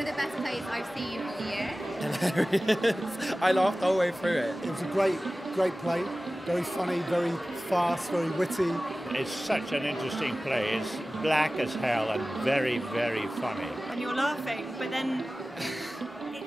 one of the best plays I've seen all year. Hilarious. I laughed all the way through it. It was a great, great play. Very funny, very fast, very witty. It's such an interesting play. It's black as hell and very, very funny. And you're laughing, but then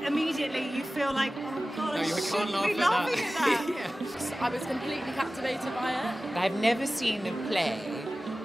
immediately you feel like, oh god, No, I you shouldn't can't laugh be at laughing that. at that. I was completely captivated by it. I've never seen a play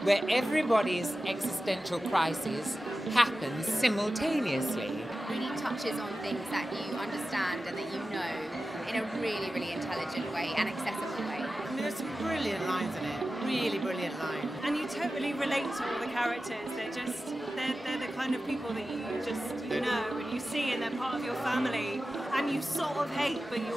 where everybody's existential crisis happens simultaneously. Really touches on things that you understand and that you know in a really, really intelligent way and accessible way. I mean, there's some brilliant lines in it. Really brilliant lines. And you totally relate to all the characters. They're just, they're, they're the kind of people that you just know and you see and they're part of your family and you sort of hate, but you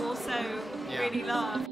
also Yeah. really love.